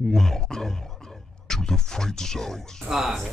Welcome to the Fright Zone. Uh,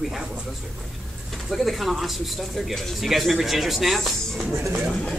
we have one poster. Look at the kind of awesome stuff they're giving us. You guys remember Ginger Snaps?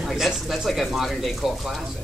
Like that's that's like a modern day cult classic.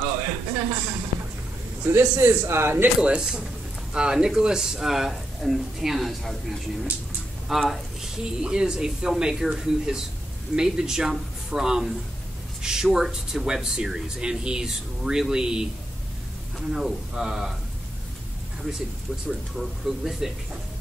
Oh yeah. so this is uh, Nicholas. Uh, Nicholas uh, and Tana is how to pronounce your name, right? Uh, he is a filmmaker who has made the jump from short to web series, and he's really, I don't know, uh, how do we say, what's the word, Pro- prolific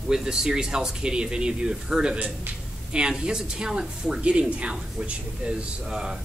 with the series Hell's Kitty, if any of you have heard of it. And he has a talent for getting talent, which is uh,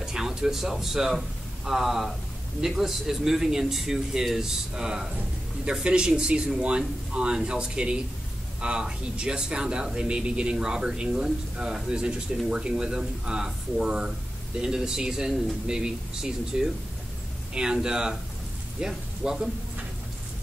a talent to itself. So uh, Nicholas is moving into his, uh, they're finishing season one on Hell's Kitty. Uh, he just found out they may be getting Robert Englund, uh, who is interested in working with them uh, for the end of the season and maybe season two. And uh, yeah, welcome.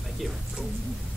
Thank you.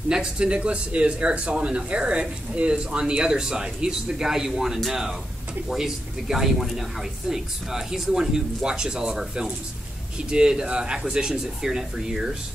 Next to Nicholas is Erick Saloman. Now, Erick is on the other side. He's the guy you want to know, or he's the guy you want to know how he thinks. Uh, he's the one who watches all of our films. He did uh, acquisitions at FearNet for years.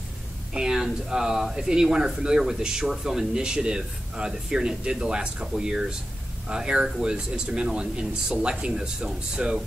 And uh, if anyone are familiar with the short film initiative uh, that FearNet did the last couple years, uh, Erick was instrumental in, in selecting those films. So,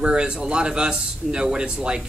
whereas a lot of us know what it's like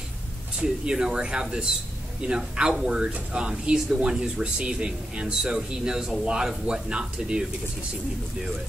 to, you know, or have this, you know, outward, um, he's the one who's receiving, and so he knows a lot of what not to do because he's seen people do it.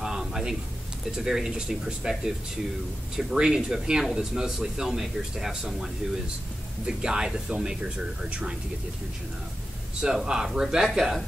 Um, I think it's a very interesting perspective to to bring into a panel that's mostly filmmakers to have someone who is the guy the filmmakers are, are trying to get the attention of. So uh, Rebekah,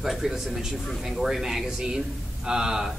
who I previously mentioned from Fangoria magazine, uh,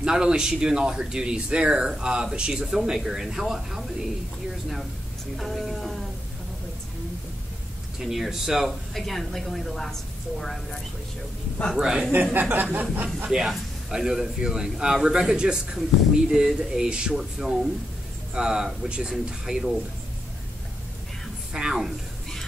not only is she doing all her duties there, uh, but she's a filmmaker. And how how many years now have you been making film? Uh, probably 10. Years. So Again, like only the last four I would actually show people. Right. yeah, I know that feeling. Uh, Rebekah just completed a short film, uh, which is entitled Found,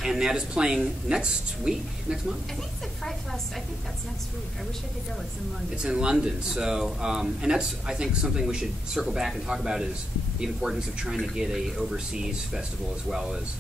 and that is playing next week, next month. I think it's at Fright Fest. I think that's next week. I wish I could go. It's in London. It's in London, so um, and that's I think something we should circle back and talk about is the importance of trying to get a overseas festival as well as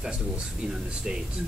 festivals, you know, in the states.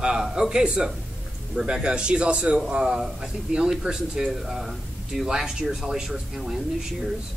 Uh, okay, so Rebekah, she's also uh, I think the only person to uh, do last year's Holly Shorts panel and this year's.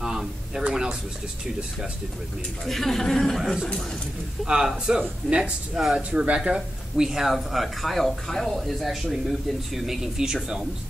Um, everyone else was just too disgusted with me by the end of the last one. Uh, so next uh, to Rebekah, we have uh, Kyle. Kyle is actually moved into making feature films.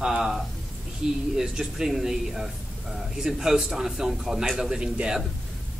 Uh, he is just putting the uh, uh, he's in post on a film called Night of the Living Deb,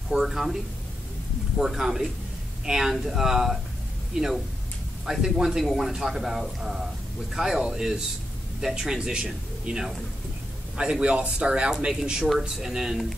horror comedy, horror comedy, and uh, you know, I think one thing we'll want to talk about uh, with Kyle is that transition. You know, I think we all start out making shorts, and then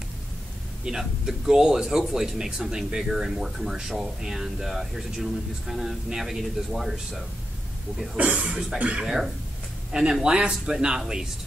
you know, the goal is hopefully to make something bigger and more commercial. And uh, here's a gentleman who's kind of navigated those waters, so we'll get hopefully some perspective there. And then last but not least,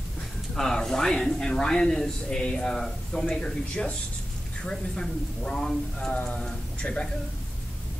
uh, Ryan. And Ryan is a uh, filmmaker who just, correct me if I'm wrong, uh, Tribeca?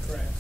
Correct.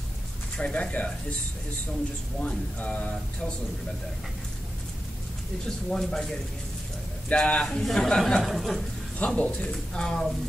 Tribeca. His, his film just won. Uh, tell us a little bit about that. It just won by getting in to try that. Ah. Humble, too. Um,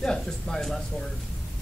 yeah, just my last horror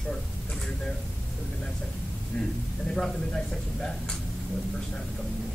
short premiered there for the midnight section. Hmm. And they brought the midnight section back for the first time in a couple years.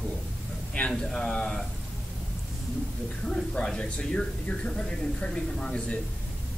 Cool. And uh, the current project, so your your current project, and correct me if I'm wrong, is it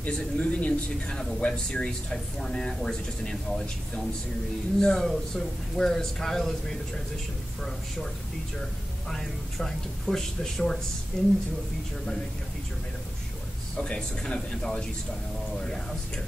is it moving into kind of a web series type format, or is it just an anthology film series? No, so whereas Kyle has made the transition from short to feature, I'm trying to push the shorts into a feature by hmm. making a feature made up of shorts. Okay, so kind of anthology style, or Yeah, I'm scared.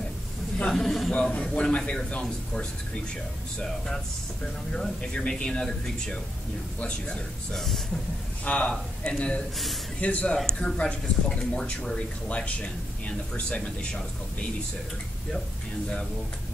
Okay. well, one of my favorite films, of course, is Creepshow. So That's been on your own. if you're making another Creepshow, you know, bless you, Yeah. sir. So, uh, and the, his uh, current project is called the Mortuary Collection, and the first segment they shot is called Babysitter. Yep. and uh, we'll, we'll maybe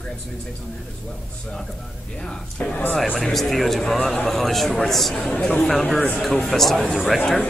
grab some insights on that as well. So, talk about it. Yeah. Hi, my name is Theo Dumont. I'm the Holly Shorts co-founder and co-festival director.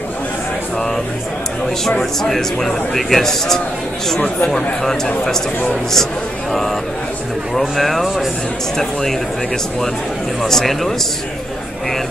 Um, Holly Shorts is one of the biggest short-form content festivals um, in the world now, and it's definitely the biggest one in Los Angeles. And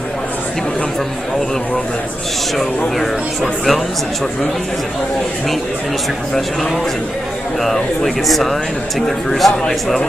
people come from all over the world to show their short films and short movies and meet industry professionals and uh, hopefully get signed and take their careers to the next level.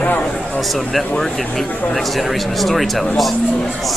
Also network and meet the next generation of storytellers.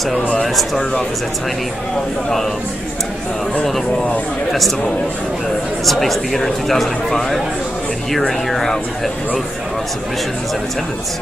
So uh, it started off as a tiny um, uh, hole in the wall festival at the Space Theater in 2005. And year in, year out, we've had growth on submissions and attendance.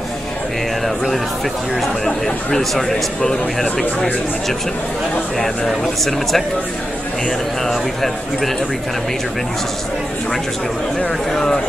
And uh, really, the fifth year is when it, it really started to explode. And we had a big premiere at the Egyptian and uh, with the Cinematheque and uh, we've had we've been at every kind of major venue such as Directors Guild of America,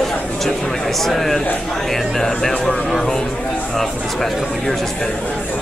Like I said, and uh, now we're our home uh, for this past couple of years has been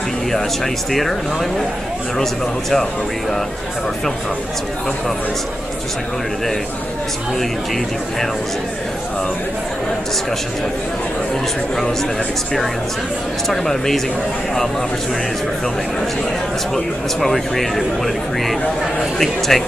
the uh, Chinese Theater in Hollywood and the Roosevelt Hotel, where we uh, have our film conference. So the film conference, just like earlier today, some really engaging panels and um, discussions with uh, industry pros that have experience and just talking about amazing um, opportunities for filmmakers. That's what that's why we created it. We wanted to create a think tank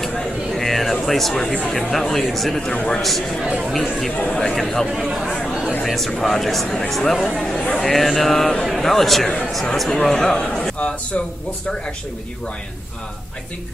and a place where people can not only exhibit their works meet people that can help advance their projects to the next level and uh, knowledge sharing. So that's what we're all about. Uh, so we'll start actually with you, Ryan. Uh, I think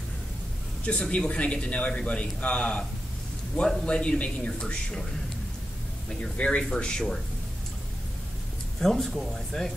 just so people kind of get to know everybody, uh, what led you to making your first short? Like your very first short? Film school, I think.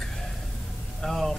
Um,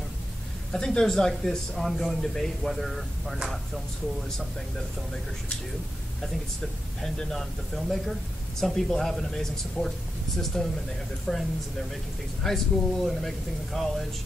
I think there's like this ongoing debate whether or not film school is something that a filmmaker should do. I think it's dependent on the filmmaker. Some people have an amazing support system and they have their friends and they're making things in high school and they're making things in college.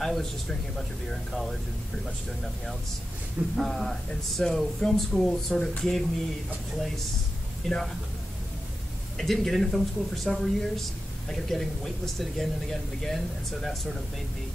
I was just drinking a bunch of beer in college and pretty much doing nothing else. uh, and so film school sort of gave me a place, you know, I didn't get into film school for several years. I kept getting waitlisted again and again and again, and so that sort of made me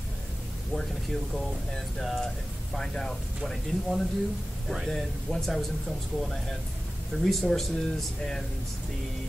work in a cubicle and, uh, and find out what I didn't want to do. And Right. then once I was in film school and I had the resources and the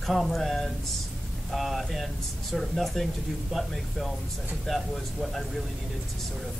comrades uh, and sort of nothing to do but make films, I think that was what I really needed to sort of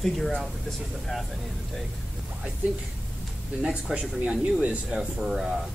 figure out that this was the path I needed to take. I think the next question for me on you is uh, for uh, uh,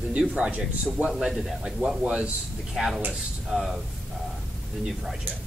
the new project. So what led to that? Like what was the catalyst of uh, the new project?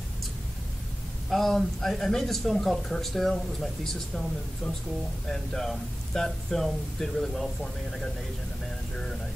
Um, I, I made this film called Kirksdale. It was my thesis film in film school, and um, that film did really well for me. And I got an agent, and a manager, and I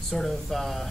sort of uh,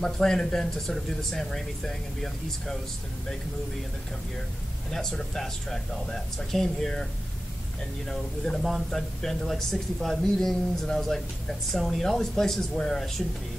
my plan had been to sort of do the Sam Raimi thing and be on the East Coast and make a movie, and then come here, and that sort of fast tracked all that. So I came here, and you know, within a month, I'd been to like 65 meetings, and I was like at Sony and all these places where I shouldn't be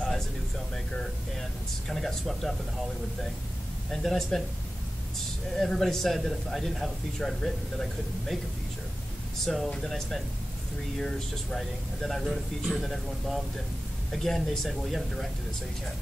uh, as a new filmmaker, and kind of got swept up in the Hollywood thing. And then I spent. Everybody said that if I didn't have a feature I'd written, that I couldn't make a feature. So then I spent three years just writing, and then I wrote a feature that everyone loved. And again, they said, "Well, you haven't directed it, so you can't.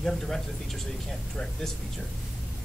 You haven't directed a feature, so you can't direct this feature."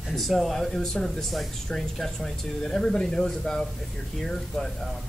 And so I, it was sort of this like strange catch twenty two that everybody knows about if you're here, but um,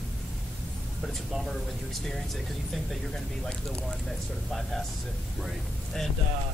but it's a bummer when you experience it because you think that you're going to be like the one that sort of bypasses it. Right. And uh,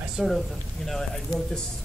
I sort of, you know, I wrote this.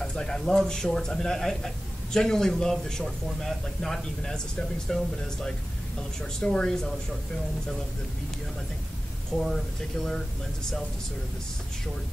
I was like, I love shorts. I mean, I, I, I genuinely love the short format, like not even as a stepping stone, but as like, I love short stories. I love short films. I love the medium. I think horror in particular lends itself to sort of this short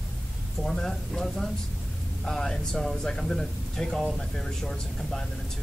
format a lot of times. Uh, and so I was like, I'm going to take all of my favorite shorts and combine them into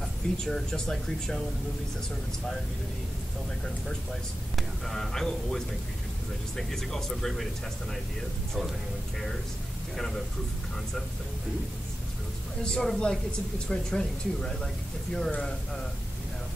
a feature, just like Creepshow and the movies that sort of inspired me to be a filmmaker in the first place. Uh, I will always make features because I just think it's also a great way to test an idea and see if anyone cares. It's kind of a proof of concept thing. I think it's, it's really smart. It's sort of like it's a, it's great training too, right? Like if you're a, a you know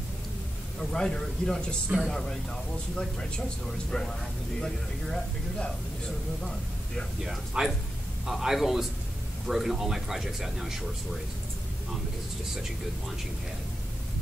a writer, you don't just start out writing novels. You like write short stories for Right. a while, and you like Yeah. figure out figure it out, and then you Yeah. sort of move on. Yeah. Yeah, I've uh, I've almost broken all my projects out now as short stories um, because it's just such a good launching pad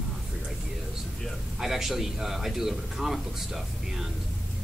uh, for your ideas. Yeah. I've actually uh, I do a little bit of comic book stuff, and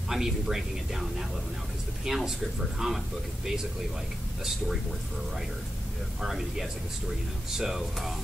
I'm even breaking it down on that level now because the panel script for a comic book is basically like a storyboard for a writer. I mean, yeah, it's like a story, you know. So um,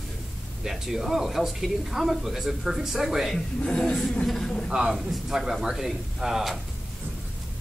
that too. Oh, Hell's Kitty the comic book. That's a perfect segue. um, talk about marketing. Uh,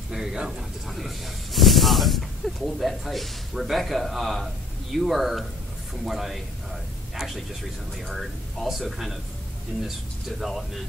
there you go. We'll have to talk about that. Um, hold that tight. Rebekah, uh, you are, from what I uh, actually just recently heard, also kind of in this development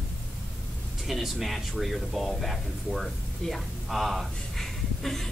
tennis match where you're the ball back and forth. Yeah. Uh,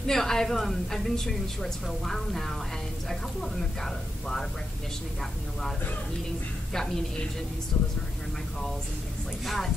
No, I've um I've been shooting shorts for a while now, and a couple of them have got a lot of recognition and got me a lot of meetings. got me an agent who still doesn't return my calls and things like that.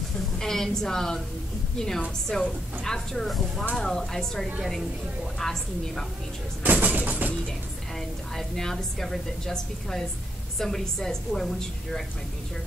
And um, you know, so after a while, I started getting people asking me about features, and I getting meetings. And I've now discovered that just because somebody says, "Oh, I want you to direct my feature,"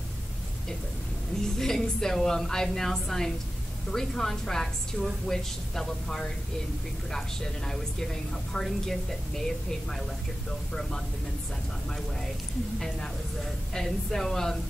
it doesn't mean anything. So um, I've now signed three contracts, two of which fell apart in pre-production, and I was giving a parting gift that may have paid my electric bill for a month and then sent on my way, and that was it. And so, um,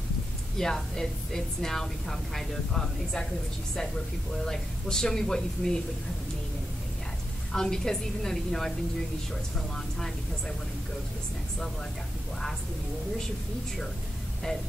yeah, it's it's now become kind of um, exactly what you said, where people are like, "Well, show me what you've made, but you haven't made anything yet." Um, because even though you know I've been doing these shorts for a long time, because I want to go to this next level, I've got people asking me, "Well, where's your feature?" And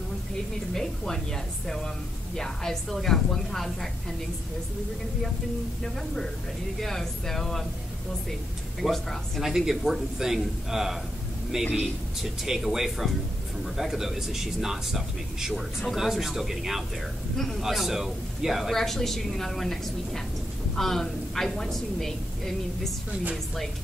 no one's paid me to make one yet. So um, yeah, I've still got one contract pending. Supposedly we're going to be up in November, ready to go. So um, we'll see. Fingers Well, crossed. And I think the important thing, uh, maybe to take away from from Rebekah though, is that she's not stopped making shorts, Oh, and God, those are still getting out there. Uh, no. so yeah, we're like- actually shooting another one next weekend. Um, I want to make. I mean, this for me is like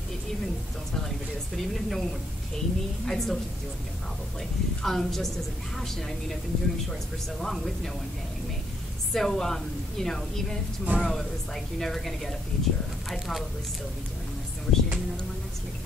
even don't tell anybody this, but even if no one would pay me, I'd still keep doing it probably, um, just as a passion. I mean, I've been doing shorts for so long with no one paying me. So um, you know, even if tomorrow it was like you're never going to get a feature, I'd probably still be doing this. And we're shooting another one next weekend.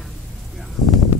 Yeah.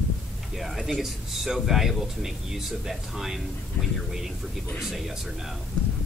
Yeah, I think it's so valuable to make use of that time when you're waiting for people to say yes or no.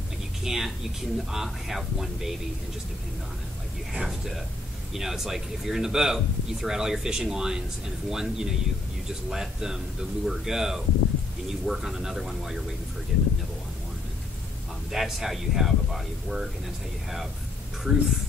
Like you can't, you cannot have one baby and just depend on it. Like you have to, you know, it's like if you're in the boat, you throw out all your fishing lines, and if one, you know, you you just let them the lure go, and you work on another one while you're waiting for it to nibble on one. And, um, that's how you have a body of work, and that's how you have proof,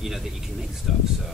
you know, that you can make stuff. So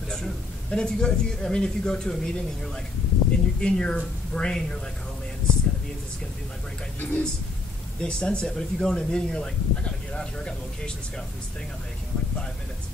That's true. And if you go, if you, I mean, if you go to a meeting and you're like, in your, in your brain, you're like, oh man, this is gonna be. This is gonna be my break. I need this. They sense it. But if you go in a meeting, you're like, I gotta get out of here. I got the location scout for this thing I'm making in like five minutes.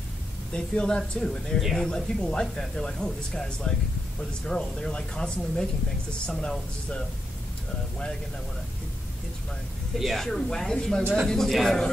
They feel that too, and they're, Yeah. and they like people like that. They're like, oh, this guy's like, or this girl. They're like constantly making things. This is someone else. This is a, a wagon I want to hitch my. Hitch Yeah. your wagon. Hitch my wagon. to Yeah. a-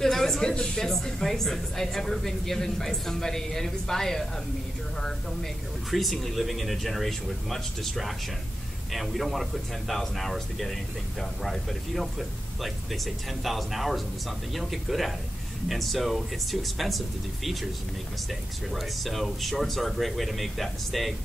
So that was one of the best advices I'd ever been given by somebody, and it was by a, a major horror filmmaker. increasingly living in a generation with much distraction and we don't want to put 10,000 hours to get anything done right? But if you don't put like they say 10,000 hours into something you don't get good at it. And so it's too expensive to do features and make mistakes really. Right. so shorts are a great way to make that mistake.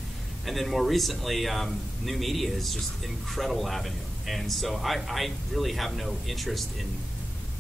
And then more recently um, new media is just an incredible avenue. And so I, I really have no interest in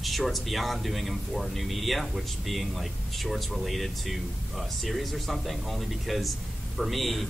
shorts beyond doing them for new media, which being like shorts related to uh, series or something, only because for me,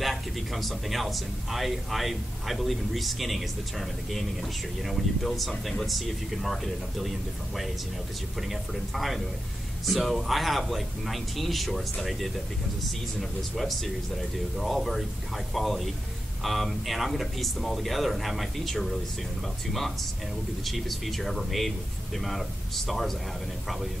that could become something else. And I, I, I believe in reskinning is the term in the gaming industry. You know, when you build something, let's see if you can market it in a billion different ways, you know, because you're putting effort and time into it. So I have like 19 shorts that I did that becomes a season of this web series that I do. They're all very high quality. Um, and I'm going to piece them all together and have my feature really soon, in about two months. And it will be the cheapest feature ever made with the amount of stars I have in it, probably in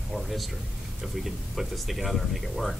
horror history, if we can put this together and make it work.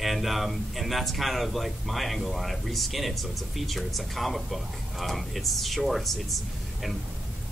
And um, and that's kind of like my angle on it. Reskin it so it's a feature. It's a comic book. Um, it's shorts. It's and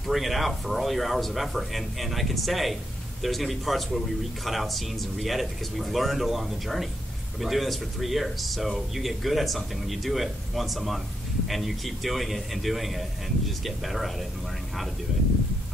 bring it out for all your hours of effort. And and I can say there's going to be parts where we recut out scenes and re-edit because we've learned along the journey. I've been Right. doing this for three years, so you get good at something when you do it once a month, and you keep doing it and doing it, and you just get better at it and learning how to do it.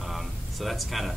Um, so that's kind of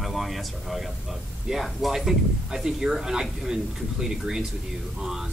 my long answer how I got the bug. Yeah, well, I think I think you're, and I, am in complete agreement with you on,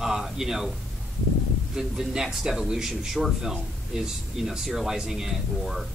uh, you know, the the next evolution of short film is you know serializing it or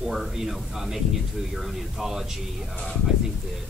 or you know uh, making it into your own anthology. Uh, I think that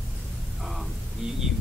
um, you, you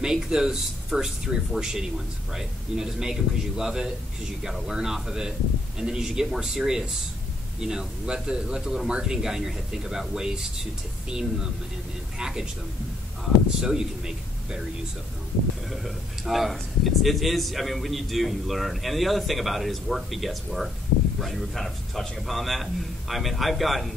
make those first three or four shitty ones, right? You know, just make them because you love it, because you got to learn off of it, and then as you get more serious, you know, let the let the little marketing guy in your head think about ways to, to theme them and, and package them, uh, so you can make better use of them. Uh, It's, it is. I mean, when you do, you learn. And the other thing about it is work begets work. Right. You were kind of touching upon that. I mean, I've gotten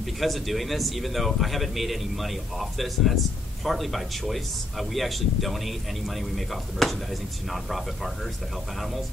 because of doing this, even though I haven't made any money off this, and that's partly by choice. Uh, we actually donate any money we make off the merchandising to nonprofit partners that help animals.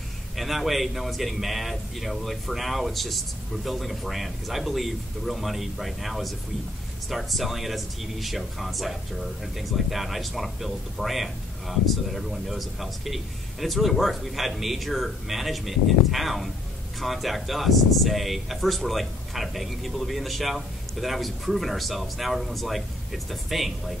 And that way, no one's getting mad. You know, like for now, it's just we're building a brand because I believe the real money right now is if we start selling it as a TV show concept or and things like that. And I just want to build the brand um, so that everyone knows of Hell's Kitty. And it's really worked. We've had major management in town contact us and say, at first we're like kind of begging people to be in the show, but then as we've proven ourselves, now everyone's like, it's the thing. Like,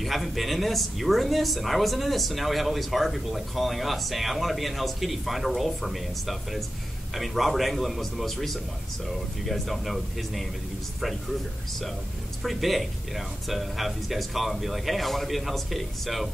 you haven't been in this, you were in this, and I wasn't in this. So now we have all these horror people like calling us saying, I want to be in Hell's Kitty, find a role for me and stuff. And it's, I mean, Robert Englund was the most recent one. So if you guys don't know his name, he was Freddy Krueger. So it's pretty big, you know, to have these guys call and be like, hey, I want to be in Hell's Kitty. So,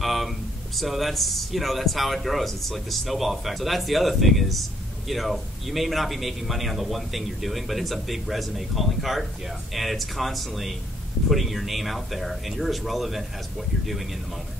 um, so that's you know that's how it grows. It's like the snowball effect. So that's the other thing is, you know, you may not be making money on the one thing you're doing, but it's a big resume calling card. Yeah. And it's constantly putting your name out there, and you're as relevant as what you're doing in the moment.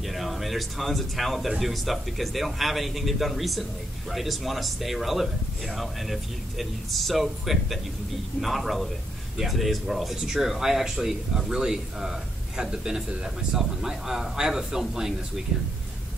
You know, I mean, there's tons of talent that are doing stuff because they don't have anything they've done recently. They just want to stay relevant. You know, and if you and it's so quick that you can be non-relevant Yeah. in today's world. It's true. I actually uh, really uh, had the benefit of that myself. On my, uh, I have a film playing this weekend,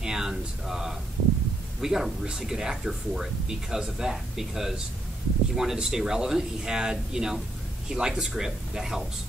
and uh, we got a really good actor for it because of that. Because he wanted to stay relevant. He had, you know, he liked the script. That helps.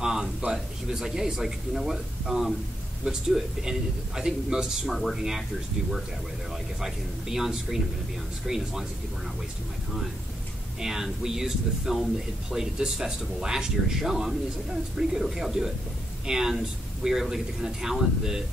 Um, but he was like, yeah, he's like, you know what? Um, let's do it. And it, I think most smart working actors do work that way. They're like, if I can be on screen, I'm going to be on screen as long as people are not wasting my time. And we used the film that had played at this festival last year to show him, and he's like, oh, it's pretty good. Okay, I'll do it. And we were able to get the kind of talent that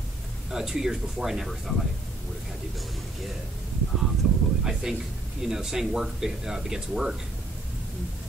uh, two years before I never thought I would have had the ability to get. Um, I think, you know, saying work be, uh, begets work.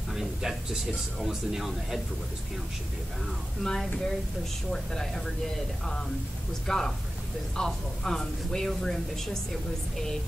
I mean, that just hits almost the nail on the head for what this panel should be about. My very first short that I ever did um, was god awful. It was awful. Um, way over ambitious. It was a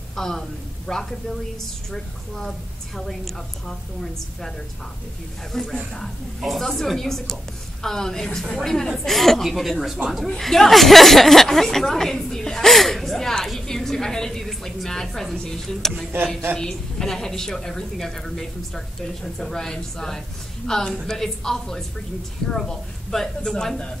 um, rockabilly strip club telling of Hawthorne's Feather Top. If you've ever read that, it's also a musical. Um, and it was 40 minutes long. People didn't respond to it? No, I think Ryan's seen it actually. 'cause, yeah, he came to. I had to do this like mad presentation for my PhD, and I had to show everything I've ever made from start to finish, and so Ryan saw it. Um, but it's awful. It's freaking terrible. But That's the not one. that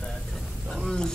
bad. Um,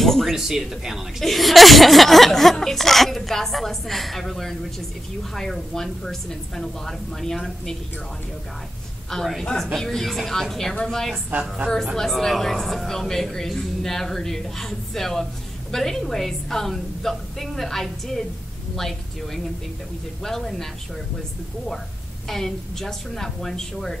we're going to see it at the panel next year. it taught me the best lesson I've ever learned, which is if you hire one person and spend a lot of money on him, make it your audio guy. Um, Right. Because we were using on-camera mics. First lesson I learned as a filmmaker is never do that. So, um, but anyways, um, the thing that I did like doing and think that we did well in that short was the gore. And just from that one short,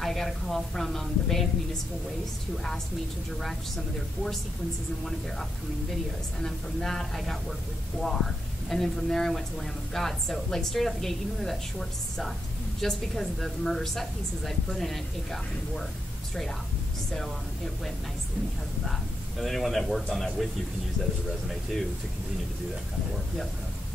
I got a call from um, the band Municipal Waste who asked me to direct some of their gore sequences in one of their upcoming videos. And then from that, I got work with Guar. And then from there, I went to Lamb of God. So, like, straight out the gate, even though that short sucked, just because of the murder set pieces I put in it, it got me work straight out. So, um, it went nicely because of that. And anyone that worked on that with you can use that as a resume too to continue to do that kind of work. Yep.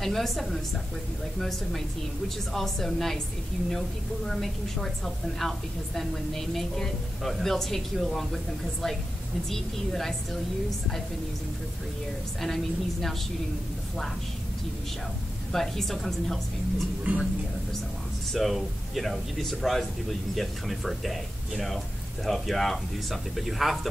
And most of them have stuck with me, like most of my team, which is also nice. If you know people who are making shorts, help them out because then when they make it, Oh, yeah. they'll take you along with them. Because like the DP that I still use, I've been using for three years, and I mean he's now shooting the Flash TV show, but he still comes and helps me because we've been working together for so long. So, you know, you'd be surprised the people you can get to come in for a day, you know, to help you out and do something. But you have to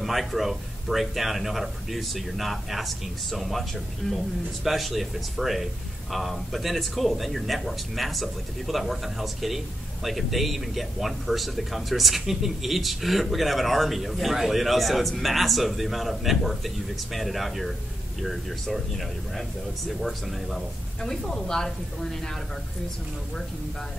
micro break down and know how to produce so you're not asking so much of people, Mhm. especially if it's free. Um, but then it's cool. Then your network's massive. Like the people that worked on Hell's Kitty, like if they even get one person to come to a screening each, we're gonna have an army of Yeah. people, Right, you know. So it's massive the amount of network that you've expanded out your your your sort, you know, your brand. So it's, it works on many levels. And we fold a lot of people in and out of our crews when we're working, but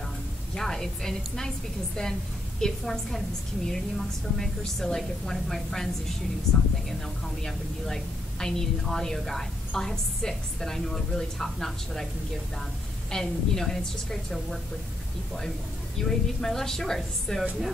um, yeah, it's and it's nice because then it forms kind of this community amongst filmmakers. So like if one of my friends is shooting something and they'll call me up and be like, I need an audio guy. I'll have six that I know are really top notch that I can give them. And you know, and it's just great to work with people. I mean, you AD'd my last short, so yeah.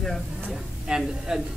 So yeah. And, and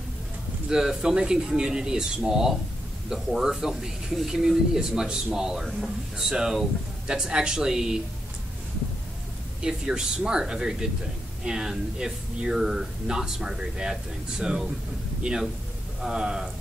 the filmmaking community is small. The horror filmmaking community is much smaller. So that's actually, if you're smart, a very good thing. And if you're not smart, a very bad thing. So, you know, uh,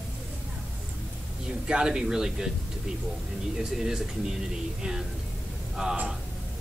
you've got to be really good to people, and you, it is a community. And uh,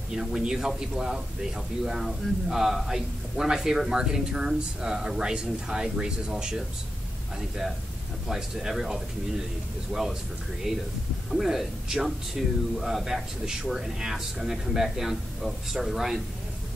you know, when you help people out, they help you out. Mhm. Uh, I one of my favorite marketing terms: uh, a rising tide raises all ships. I think that applies to every all the community as well as for creative. I'm going to jump to uh, back to the short and ask. I'm going to come back down. Well, start with Ryan.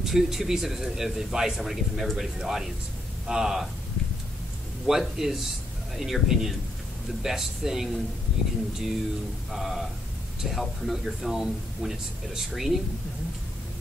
Two two pieces of, of advice I want to get from everybody for the audience. Uh, what is, in your opinion, the best thing you can do uh, to help promote your film when it's at a screening?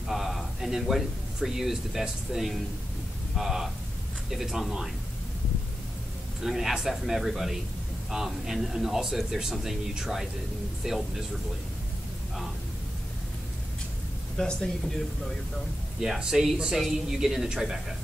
Uh, and then what for you is the best thing uh, if it's online? And I'm going to ask that from everybody. Um, and, and also if there's something you tried and failed miserably. Um, The best thing you can do to promote your film. yeah, say, say festival. you get into Tribeca.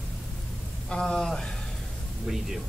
Uh, What do you do?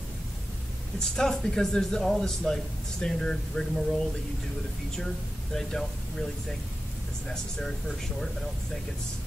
It's tough because there's the, all this like standard rigmarole that you do with a feature that I don't really think is necessary for a short. I don't think it's.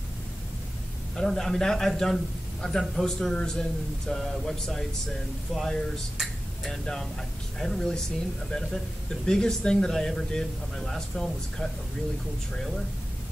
I don't know. I mean, I, I've done I've done posters and uh, websites and flyers, and um, I, I haven't really seen a benefit. The biggest thing that I ever did on my last film was cut a really cool trailer,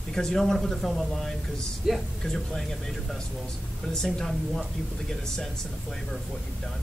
because you don't want to put the film online because Yeah. because you're playing at major festivals, but at the same time you want people to get a sense and a flavor of what you've done.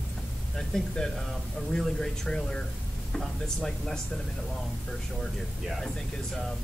And I think that um, a really great trailer um, that's like less than a minute long for a short, Yeah. I think is um,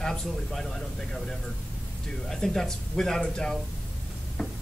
absolutely vital. I don't think I would ever do. I think that's without a doubt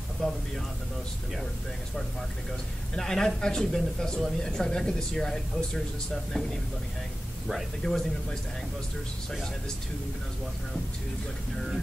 above and beyond the most Yeah. important thing as far as marketing goes. And, I, and I've actually been to festival. I mean, at Tribeca this year, I had posters and stuff, and they wouldn't even let me hang. Right. Like there wasn't even a place to hang posters, so I just had this tube, and I was walking around with the tube like a nerd.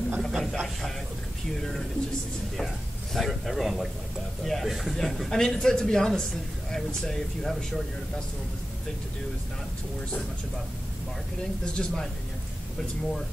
And I've got a backpack with a computer, and it just Yeah. Like- Everyone liked like that. though. yeah, yeah. I mean, to, to be honest, I would say if you have a short year at a festival, the thing to do is not to worry so much about marketing. This is just my opinion, but it's more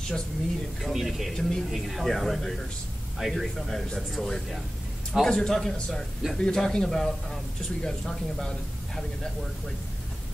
just meeting, Communicating, to meet hanging out. other Yeah, I agree. filmmakers. I agree. I- That's totally. Yeah. Because I'll- you're talking, sorry, Yeah. but you're talking about, um, just what you guys are talking about, having a network, like,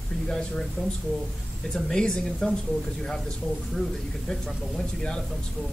for you guys who are in film school, it's amazing in film school because you have this whole crew that you can pick from, but once you get out of film school,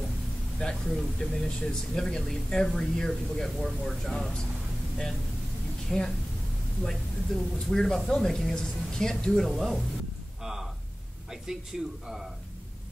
that crew diminishes significantly. Every year, people get more and more jobs, and you can't, like, the, what's weird about filmmaking is, is you can't do it alone. Uh, I think too, uh,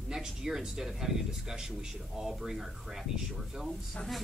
next year, instead of having a discussion, we should all bring our crappy short films.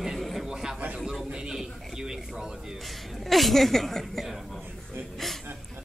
and, and we'll have like a little mini viewing for all of you. And, yeah.